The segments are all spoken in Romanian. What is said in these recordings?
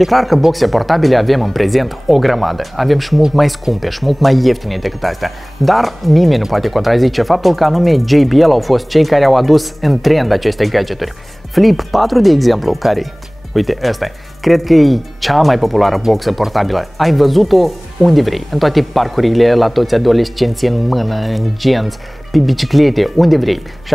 E clar că boxe portabile avem în prezent o grămadă. Avem și mult mai scumpe și mult mai ieftine decât astea. Dar nimeni nu poate contrazice faptul că anume JBL au fost cei care au adus în trend aceste gadgeturi. Flip 4, de exemplu, care Uite, ăsta e. Cred că e cea mai populară boxă portabilă. Ai văzut-o unde vrei, în toate parcurile, la toți adolescenții în mână, în genți, pe biciclete, unde vrei. Și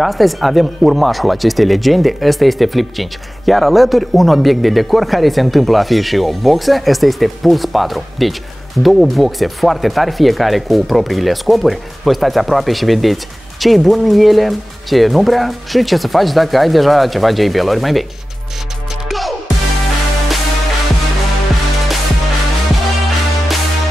astăzi avem urmașul acestei legende, ăsta este Flip 5. Iar alături un obiect de decor care se întâmplă a fi și o boxă, ăsta este Pulse 4. Deci, două boxe foarte tari, fiecare cu propriile scopuri. Voi stați aproape și vedeți ce e bun în ele, ce nu prea și ce să faci dacă ai deja ceva JBL-uri mai vechi.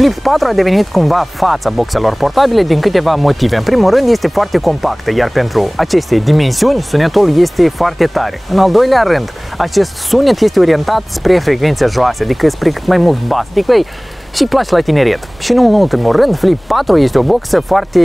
Flip 4 a devenit cumva fața boxelor portabile din câteva motive. În primul rând este foarte compactă, iar pentru aceste dimensiuni sunetul este foarte tare. În al doilea rând, acest sunet este orientat spre frecvențe joase, adică spre cât mai mult bas, adică ei, și place la tineret. Și nu în ultimul rând, Flip 4 este o boxă foarte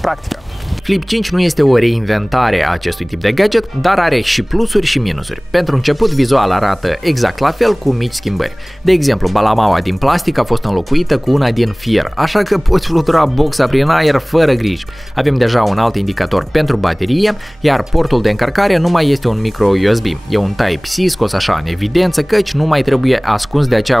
practică. Flip 5 nu este o reinventare a acestui tip de gadget, dar are și plusuri și minusuri. Pentru început, vizual arată exact la fel cu mici schimbări. De exemplu, balamaua din plastic a fost înlocuită cu una din fier, așa că poți flutura boxa prin aer fără griji. Avem deja un alt indicator pentru baterie, iar portul de încărcare nu mai este un micro USB, e un Type-C scos așa în evidență căci nu mai trebuie ascuns de acea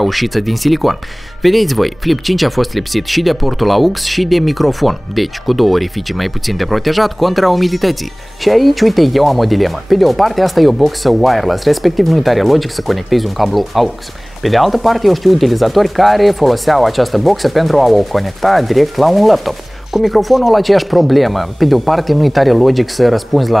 ușiță din silicon. Vedeți voi, Flip 5 a fost lipsit și de portul AUX și de microfon, deci cu două orificii mai puțin de protejat contra umidității. Și aici, uite, eu am o dilemă. Pe de o parte, asta e o boxă wireless, respectiv nu-i tare logic să conectezi un cablu AUX. Pe de altă parte, eu știu utilizatori care foloseau această boxă pentru a o conecta direct la un laptop. Cu microfonul aceeași problemă. Pe de o parte nu-i tare logic să răspunzi la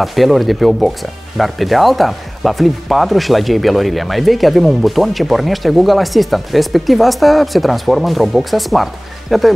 apeluri de pe o boxă. Dar pe de alta, la Flip 4 și la JBL-urile mai vechi avem un buton ce pornește Google Assistant. Respectiv asta se transformă într-o boxă smart. Iată,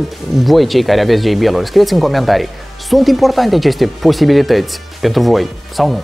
voi cei care aveți JBL-uri, scrieți în comentarii. Sunt importante aceste posibilități pentru voi sau nu?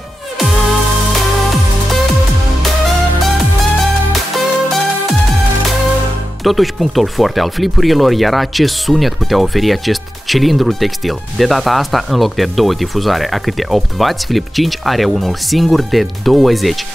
Totuși, punctul foarte al flipurilor era ce sunet putea oferi acest cilindru textil. De data asta, în loc de două difuzoare a câte 8W, Flip 5 are unul singur de 20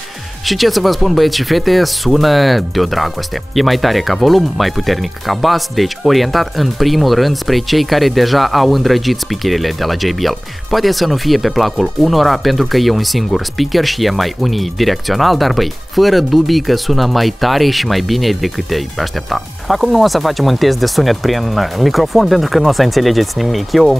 și ce să vă spun băieți și fete, sună de o dragoste. E mai tare ca volum, mai puternic ca bas, deci orientat în primul rând spre cei care deja au îndrăgit speakerele de la JBL. Poate să nu fie pe placul unora pentru că e un singur speaker și e mai unidirecțional, dar băi, fără dubii că sună mai tare și mai bine decât te aștepta. Acum nu o să facem un test de sunet prin microfon pentru că nu o să înțelegeți nimic. Eu în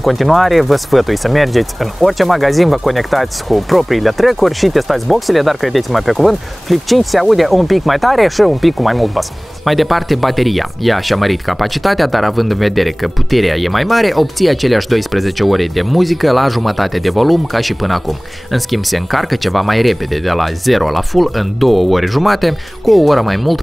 continuare vă sfătui să mergeți în orice magazin, vă conectați cu propriile trecuri și testați boxele, dar credeți-mă pe cuvânt, Flip 5 se aude un pic mai tare și un pic cu mai mult bas. Mai departe, bateria. Ea și-a mărit capacitatea, dar având în vedere că puterea e mai mare, obții aceleași 12 ore de muzică la jumătate de volum ca și până acum. În schimb, se încarcă ceva mai repede, de la 0 la full în 2 ore jumate, cu o oră mai mult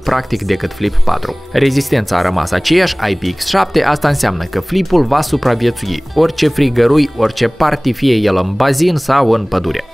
practic decât Flip 4. Rezistența a rămas aceeași, IPX7, asta înseamnă că Flipul va supraviețui orice frigărui, orice party, fie el în bazin sau în pădure.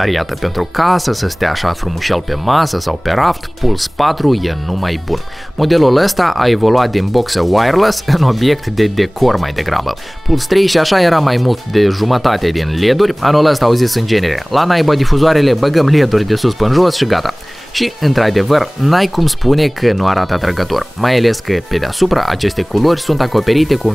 Dar iată, pentru casă să stea așa frumușel pe masă sau pe raft, Puls 4 e numai bun. Modelul ăsta a evoluat din boxă wireless în obiect de decor mai degrabă. Puls 3 și așa era mai mult de jumătate din LED-uri, anul ăsta au zis în genere, la naiba difuzoarele băgăm LED-uri de sus până jos și gata. Și, într-adevăr, n-ai cum spune că nu arată atrăgător, mai ales că pe deasupra aceste culori sunt acoperite cu un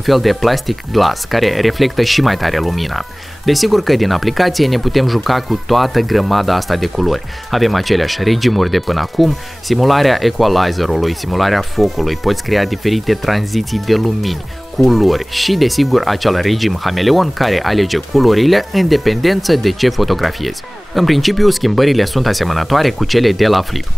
fel de plastic glass care reflectă și mai tare lumina. Desigur că din aplicație ne putem juca cu toată grămada asta de culori. Avem aceleași regimuri de până acum, simularea equalizerului, simularea focului, poți crea diferite tranziții de lumini, culori și desigur acel regim hameleon care alege culorile în dependență de ce fotografiezi. În principiu, schimbările sunt asemănătoare cu cele de la Flip.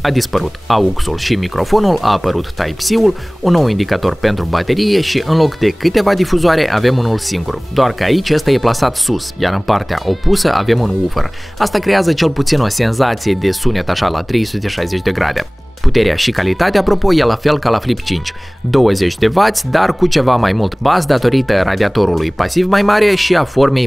A dispărut AUX-ul și microfonul, a apărut Type-C-ul, un nou indicator pentru baterie și în loc de câteva difuzoare avem unul singur. Doar că aici ăsta e plasat sus, iar în partea opusă avem un woofer. Asta creează cel puțin o senzație de sunet așa la 360 de grade. Puterea și calitatea, apropo, e la fel ca la Flip 5. 20 de W, dar cu ceva mai mult bas datorită radiatorului pasiv mai mare și a formei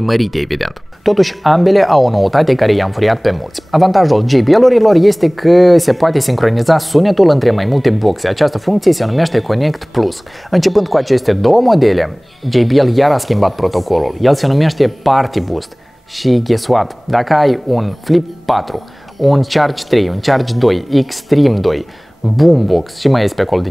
mărite, evident. Totuși, ambele au o noutate care i-a înfuriat pe mulți. Avantajul JBL-urilor este că se poate sincroniza sunetul între mai multe boxe. Această funcție se numește Connect Plus. Începând cu aceste două modele, JBL iar a schimbat protocolul. El se numește Party Boost. Și guess what? Dacă ai un Flip 4, un Charge 3, un Charge 2, Extreme 2, Boombox și mai este pe acolo de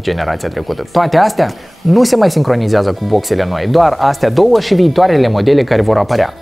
generația trecută. Toate astea nu se mai sincronizează cu boxele noi, doar astea două și viitoarele modele care vor apărea.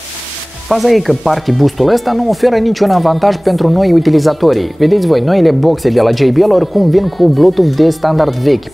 Faza e că Party Boost-ul ăsta nu oferă niciun avantaj pentru noi utilizatorii. Vedeți voi, noile boxe de la JBL oricum vin cu Bluetooth de standard vechi, 4.2,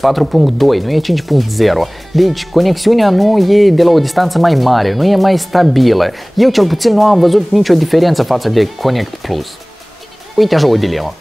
nu e 5.0. Deci conexiunea nu e de la o distanță mai mare, nu e mai stabilă. Eu cel puțin nu am văzut nicio diferență față de Connect Plus. Uite așa o dilemă.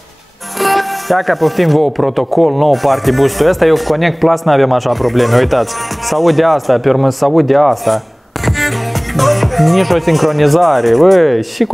Ia ca poftim vouă protocol nou Party Boost-ul ăsta, eu cu Connect Plus nu avem așa probleme, uitați. Se aude asta, pe urmă se aude asta nici o sincronizare, băi, și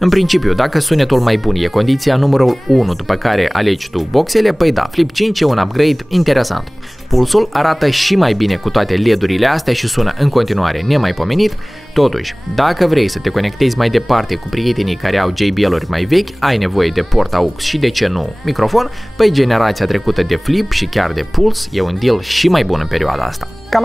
În principiu, dacă sunetul mai bun e condiția numărul 1 după care alegi tu boxele, păi da, Flip 5 e un upgrade interesant. Pulsul arată și mai bine cu toate LED-urile astea și sună în continuare nemaipomenit, totuși, dacă vrei să te conectezi mai departe cu prietenii care au JBL-uri mai vechi, ai nevoie de port AUX și de ce nu microfon, păi generația trecută de Flip și chiar de Puls e un deal și mai bun în perioada asta. Cam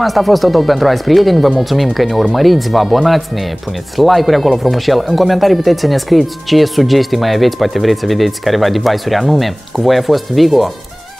asta a fost totul pentru azi, prieteni. Vă mulțumim că ne urmăriți, vă abonați, ne puneți like-uri acolo frumușel. În comentarii puteți să ne scrieți ce sugestii mai aveți, poate vreți să vedeți careva device-uri anume. Cu voi a fost Vigo.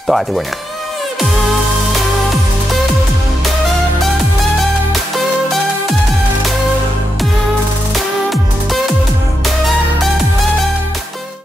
Toate bune!